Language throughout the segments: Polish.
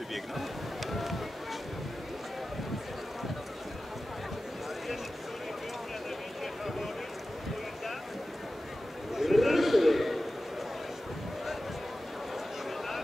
przebiegną?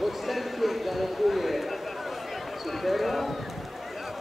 Podstępnie galopuje Cybera,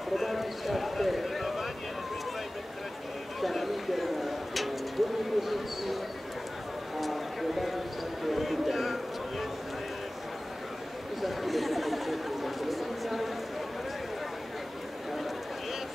prowadzi stawkę Czarnikiem w drugiej pozycji.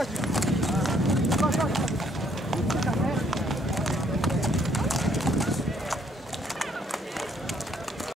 Давай.